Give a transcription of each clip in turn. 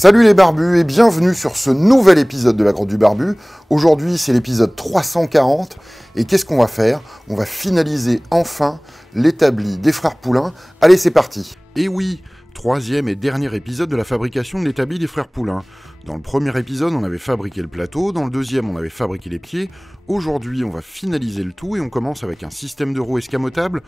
Salut les barbus et bienvenue sur ce nouvel épisode de la Grotte du Barbu. Aujourd'hui c'est l'épisode 340 et qu'est-ce qu'on va faire? On va finaliser enfin l'établi des frères Poulain. Allez c'est parti Et oui, troisième et dernier épisode de la fabrication de l'établi des frères Poulain. Dans le premier épisode on avait fabriqué le plateau, dans le deuxième on avait fabriqué les pieds. Aujourd'hui on va finaliser le tout et on commence avec un système de roues escamotable,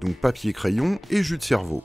donc papier crayon et jus de cerveau.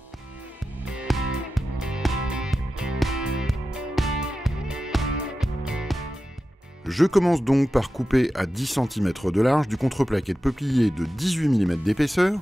Je commence donc par couper à 10 cm de large du contreplaqué de peuplier de 18 mm d'épaisseur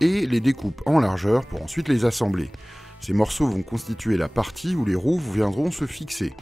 et les découpe en largeur pour ensuite les assembler. Ces morceaux vont constituer la partie où les roues viendront se fixer.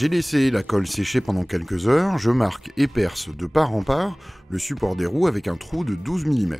J'ai laissé la colle sécher pendant quelques heures, je marque et perce de part en part le support des roues avec un trou de 12 mm.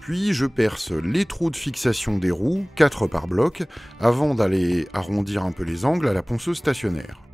Puis je perce les trous de fixation des roues, 4 par bloc, avant d'aller arrondir un peu les angles à la ponceuse stationnaire.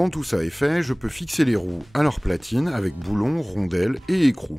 Quand tout ça est fait, je peux fixer les roues à leur platine avec boulons, rondelles et écrous.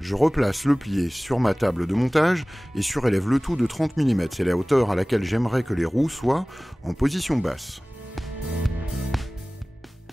Je replace le plié sur ma table de montage et surélève le tout de 30 mm. C'est la hauteur à laquelle j'aimerais que les roues soient en position basse.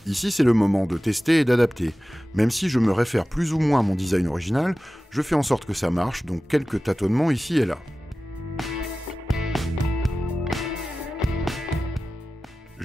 Ici, c'est le moment de tester et d'adapter. Même si je me réfère plus ou moins à mon design original, je fais en sorte que ça marche, donc quelques tâtonnements ici et là.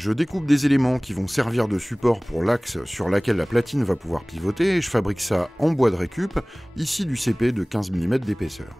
Je découpe des éléments qui vont servir de support pour l'axe sur laquelle la platine va pouvoir pivoter et je fabrique ça en bois de récup, ici du CP de 15 mm d'épaisseur.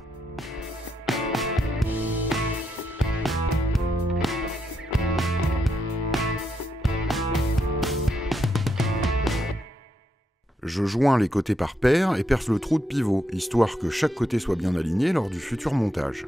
Je joins les côtés par paire et perce le trou de pivot, histoire que chaque côté soit bien aligné lors du futur montage.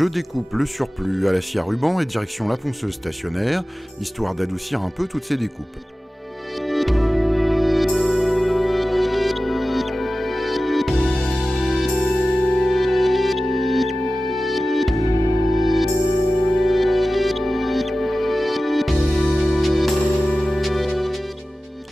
Je découpe le surplus à la scie à ruban et direction la ponceuse stationnaire, histoire d'adoucir un peu toutes ces découpes.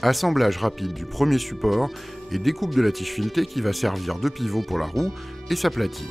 Assemblage rapide du premier support et découpe de la tige filetée qui va servir de pivot pour la roue et sa platine.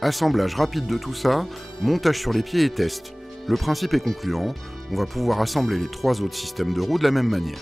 Assemblage rapide de tout ça, montage sur les pieds et test. Le principe est concluant, on va pouvoir assembler les trois autres systèmes de roues de la même manière.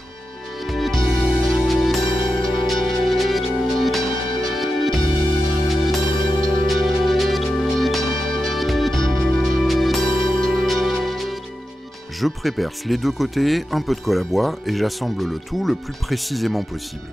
Je préperce les deux côtés, un peu de colle à bois, et j'assemble le tout le plus précisément possible.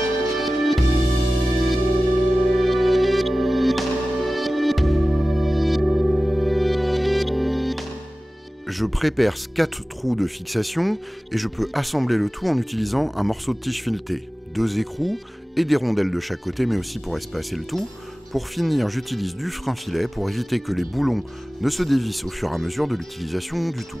Je préperce 4 trous de fixation et je peux assembler le tout en utilisant un morceau de tige filetée, deux écrous et des rondelles de chaque côté mais aussi pour espacer le tout. Pour finir, j'utilise du frein filet pour éviter que les boulons ne se dévissent au fur et à mesure de l'utilisation du tout.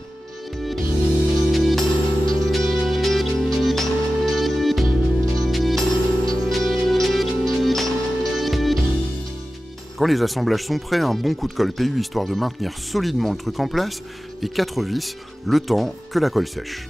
Quand les assemblages sont prêts, un bon coup de colle PU histoire de maintenir solidement le truc en place et 4 vis le temps que la colle sèche.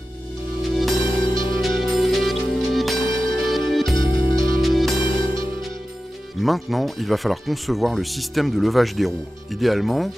Maintenant, il va falloir concevoir le système de levage des roues. Idéalement,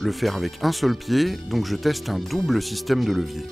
le faire avec un seul pied, donc je teste un double système de levier.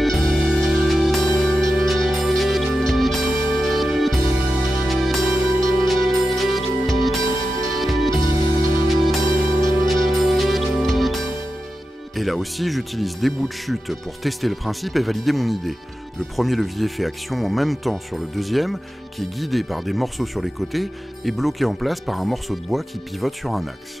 Aussi, j'utilise des bouts de chute pour tester le principe et valider mon idée. Le premier levier fait action en même temps sur le deuxième, qui est guidé par des morceaux sur les côtés et bloqué en place par un morceau de bois qui pivote sur un axe.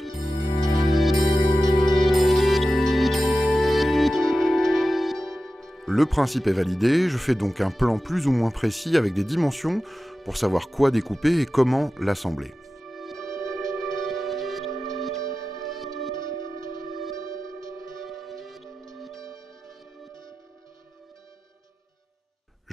Le principe est validé, je fais donc un plan plus ou moins précis avec des dimensions pour savoir quoi découper et comment l'assembler.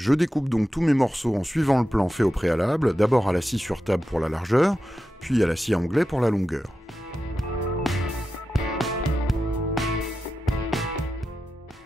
Je découpe donc tous mes morceaux en suivant le plan fait au préalable, d'abord à la scie sur table pour la largeur, puis à la scie à onglet pour la longueur.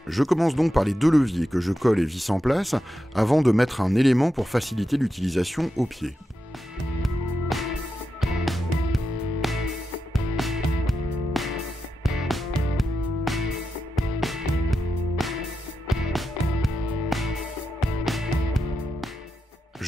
Je commence donc par les deux leviers que je colle et visse en place avant de mettre un élément pour faciliter l'utilisation au pied.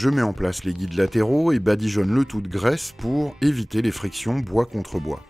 Je mets en place les guides latéraux et badigeonne le tout de graisse pour éviter les frictions bois contre bois.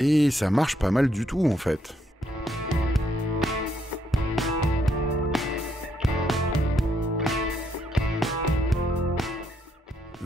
Et ça marche pas mal du tout en fait.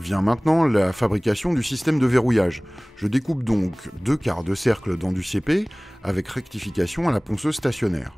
Vient maintenant la fabrication du système de verrouillage. Je découpe donc deux quarts de cercle dans du CP avec rectification à la ponceuse stationnaire.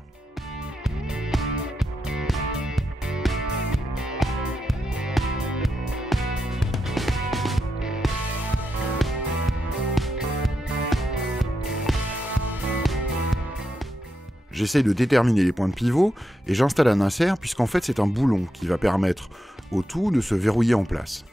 J'essaye de déterminer les points de pivot et j'installe un insert puisqu'en fait c'est un boulon qui va permettre au tout de se verrouiller en place.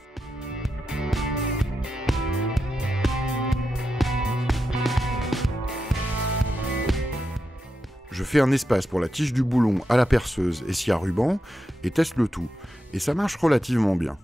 Je fais un espace pour la tige du boulon à la perceuse et scie à ruban et teste le tout. Et ça marche relativement bien.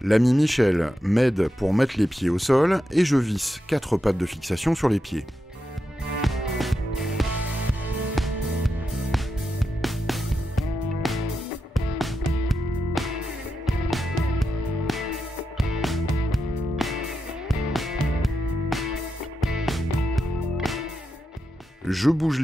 L'ami Michel m'aide pour mettre les pieds au sol et je visse quatre pattes de fixation sur les pieds.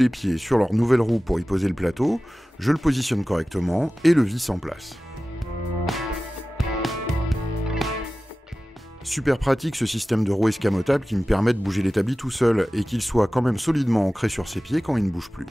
Pieds sur leur nouvelle roue pour y poser le plateau, je le positionne correctement et le visse en place. Super pratique ce système de roue escamotable qui me permet de bouger l'établi tout seul et qu'il soit quand même solidement ancré sur ses pieds quand il ne bouge plus.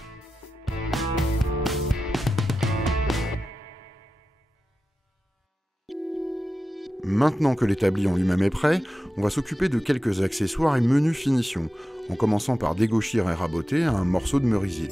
Maintenant que l'établi en lui-même est prêt, on va s'occuper de quelques accessoires et menus finition, en commençant par dégauchir et raboter un morceau de merisier.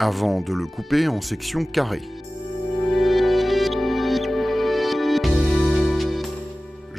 avant de le couper en sections carrées.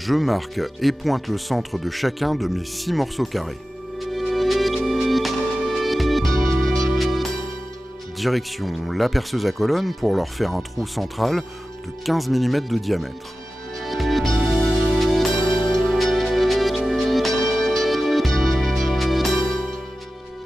Je marque et pointe le centre de chacun de mes 6 morceaux carrés. Direction la perceuse à colonne pour leur faire un trou central de 15 mm de diamètre.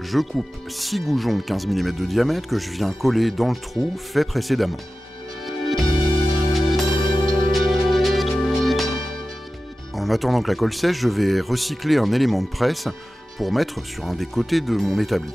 Je coupe 6 goujons de 15 mm de diamètre que je viens coller dans le trou fait précédemment. En attendant que la colle sèche, je vais recycler un élément de presse pour mettre sur un des côtés de mon établi.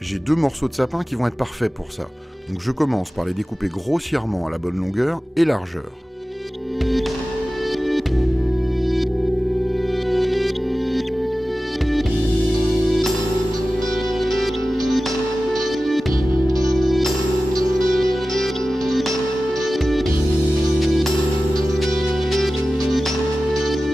J'ai deux morceaux de sapin qui vont être parfaits pour ça. Donc je commence par les découper grossièrement à la bonne longueur et largeur.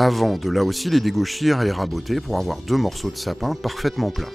Avant de là aussi les dégauchir et raboter pour avoir deux morceaux de sapin parfaitement plats.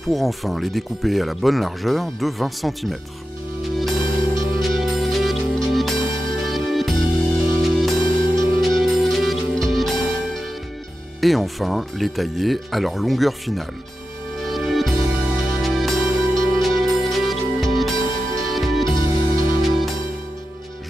Pour enfin les découper à la bonne largeur de 20 cm. et enfin les tailler à leur longueur finale.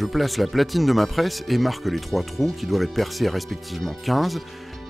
Je place la platine de ma presse et marque les trois trous qui doivent être percés à respectivement 15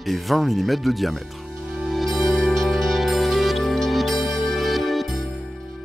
et 20 mm de diamètre.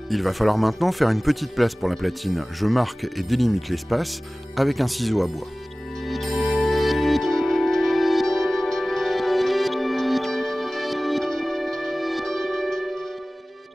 Il va falloir maintenant faire une petite place pour la platine. Je marque et délimite l'espace avec un ciseau à bois.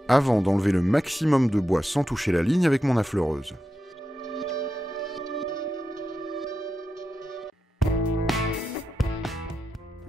avant d'enlever le maximum de bois sans toucher la ligne avec mon affleureuse.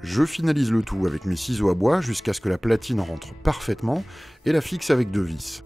Je finalise le tout avec mes ciseaux à bois jusqu'à ce que la platine rentre parfaitement et la fixe avec deux vis.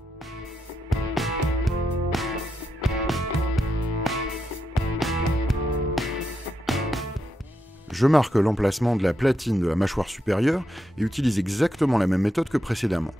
Je marque l'emplacement de la platine de la mâchoire supérieure et utilise exactement la même méthode que précédemment.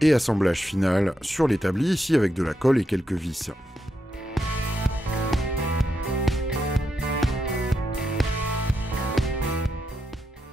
Et assemblage final sur l'établi ici avec de la colle et quelques vis.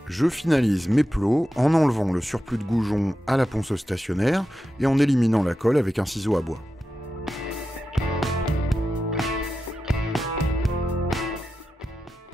Je finalise mes plots en enlevant le surplus de goujon à la ponceuse stationnaire et en éliminant la colle avec un ciseau à bois.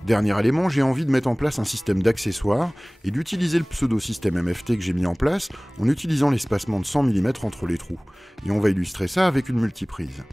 Dernier élément, j'ai envie de mettre en place un système d'accessoires et d'utiliser le pseudo-système MFT que j'ai mis en place en utilisant l'espacement de 100 mm entre les trous. Et on va illustrer ça avec une multiprise.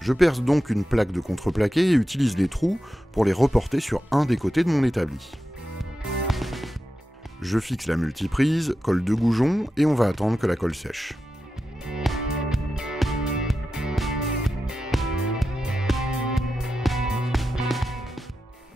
Je perce donc une plaque de contreplaqué et utilise les trous pour les reporter sur un des côtés de mon établi. Je fixe la multiprise, colle de goujon et on va attendre que la colle sèche.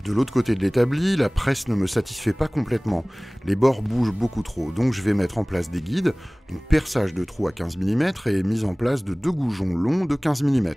De l'autre côté de l'établi, la presse ne me satisfait pas complètement. Les bords bougent beaucoup trop, donc je vais mettre en place des guides, donc perçage de trous à 15 mm et mise en place de deux goujons longs de 15 mm.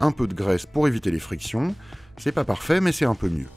Un peu de graisse pour éviter les frictions, c'est pas parfait mais c'est un peu mieux.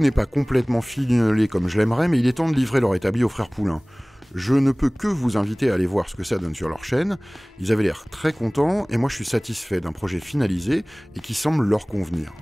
N'est pas complètement fignolé comme je l'aimerais, mais il est temps de livrer leur établi aux frères Poulain. Je ne peux que vous inviter à aller voir ce que ça donne sur leur chaîne. Ils avaient l'air très contents et moi je suis satisfait d'un projet finalisé et qui semble leur convenir.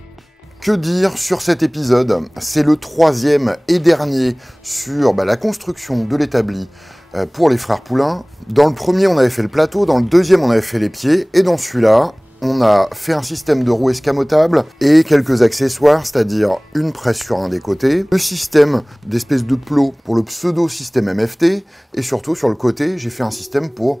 Que dire sur cet épisode? C'est le troisième et dernier sur bah, la construction de l'établi euh, pour les frères Poulain. Dans le premier, on avait fait le plateau, dans le deuxième, on avait fait les pieds, et dans celui-là, on a fait un système de roues escamotables et quelques accessoires, c'est-à-dire une presse sur un des côtés, le système d'espèces de plots pour le pseudo-système MFT, et surtout sur le côté, j'ai fait un système pour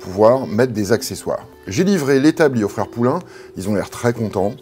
pouvoir mettre des accessoires. J'ai livré l'établi aux frères Poulain, ils ont l'air très contents.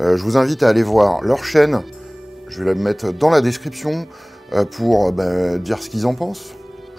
Euh, je vous invite à aller voir leur chaîne, je vais la mettre dans la description euh, pour ben, dire ce qu'ils en pensent,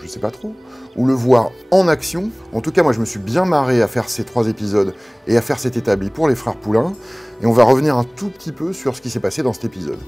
je sais pas trop ou le voir en action. En tout cas, moi, je me suis bien marré à faire ces trois épisodes et à faire cet établi pour les frères Poulain. Et on va revenir un tout petit peu sur ce qui s'est passé dans cet épisode.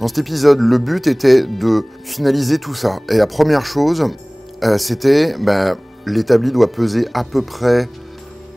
Dans cet épisode, le but était de finaliser tout ça. Et la première chose, euh, c'était ben, l'établi doit peser à peu près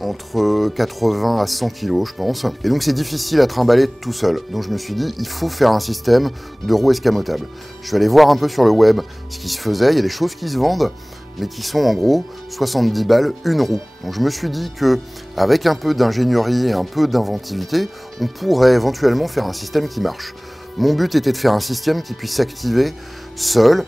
entre 80 à 100 kg, je pense. Et donc c'est difficile à trimballer tout seul. Donc je me suis dit, il faut faire un système de roues escamotables. Je suis allé voir un peu sur le web ce qui se faisait. Il y a des choses qui se vendent mais qui sont en gros 70 balles une roue. Donc je me suis dit que avec un peu d'ingénierie et un peu d'inventivité, on pourrait éventuellement faire un système qui marche. Mon but était de faire un système qui puisse s'activer seul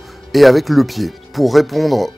et avec le pied. Pour répondre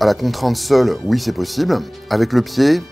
à la contrainte seule, oui c'est possible. Avec le pied,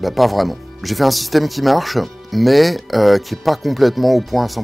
bah, pas vraiment. J'ai fait un système qui marche, mais euh, qui n'est pas complètement au point à 100%.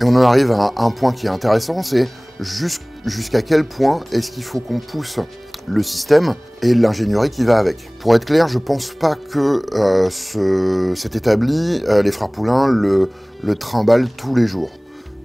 Et on en arrive à un, point qui est intéressant, c'est jusqu'à quel point est-ce qu'il faut qu'on pousse le système et l'ingénierie qui va avec. Pour être clair, je pense pas que euh, cet établi, euh, les frères le trimballent tous les jours.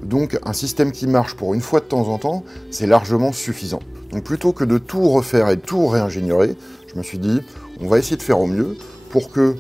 Donc un système qui marche pour une fois de temps en temps, c'est largement suffisant. Donc plutôt que de tout refaire et tout réingénierer, je me suis dit, on va essayer de faire au mieux pour que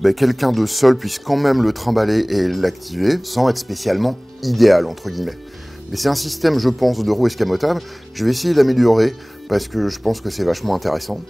ben, quelqu'un de seul puisse quand même le trimballer et l'activer sans être spécialement idéal, entre guillemets. Mais c'est un système, je pense, de roue escamotable. Je vais essayer d'améliorer parce que je pense que c'est vachement intéressant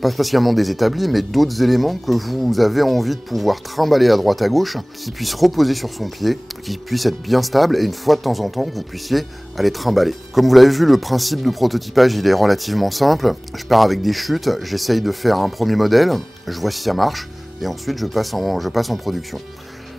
pas spécialement des établis, mais d'autres éléments que vous avez envie de pouvoir trimballer à droite à gauche, qui puissent reposer sur son pied, qui puissent être bien stables, et une fois de temps en temps, que vous puissiez aller trimballer. Comme vous l'avez vu, le principe de prototypage, il est relativement simple. Je pars avec des chutes, j'essaye de faire un premier modèle, je vois si ça marche, et ensuite je passe en, je passe en production.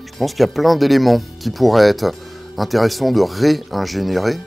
Je pense qu'il y a plein d'éléments qui pourraient être intéressants de réingénierer,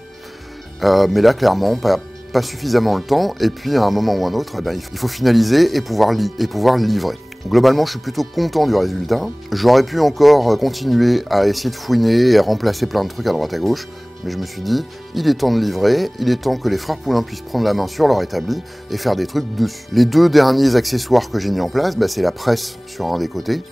euh, mais là, clairement, pas, pas suffisamment le temps, et puis à un moment ou un autre, eh ben, il faut finaliser et pouvoir, livrer. Globalement, je suis plutôt content du résultat. J'aurais pu encore continuer à essayer de fouiner et remplacer plein de trucs à droite à gauche, mais je me suis dit, il est temps de livrer, il est temps que les frères Poulain puissent prendre la main sur leur établi et faire des trucs dessus. Les deux derniers accessoires que j'ai mis en place, bah, c'est la presse sur un des côtés,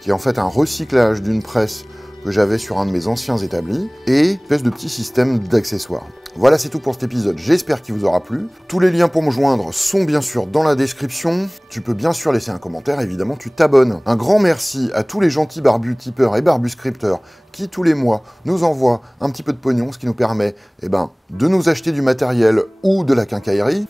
qui est en fait un recyclage d'une presse que j'avais sur un de mes anciens établis, et espèce de petit système d'accessoires. Voilà, c'est tout pour cet épisode. J'espère qu'il vous aura plu. Tous les liens pour me joindre sont bien sûr dans la description. Tu peux bien sûr laisser un commentaire, évidemment, tu t'abonnes. Un grand merci à tous les gentils barbus tipeurs et barbus scripteurs qui, tous les mois, nous envoient un petit peu de pognon, ce qui nous permet eh ben, de nous acheter du matériel ou de la quincaillerie.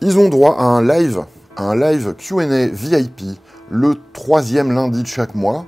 Ils ont droit à un live, un live Q&A VIP, le troisième lundi de chaque mois.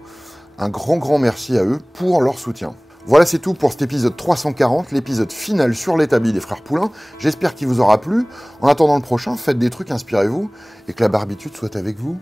Un grand, grand merci à eux pour leur soutien. Voilà, c'est tout pour cet épisode 340, l'épisode final sur l'établi des frères Poulain. J'espère qu'il vous aura plu. En attendant le prochain, faites des trucs, inspirez-vous, et que la barbitude soit avec vous.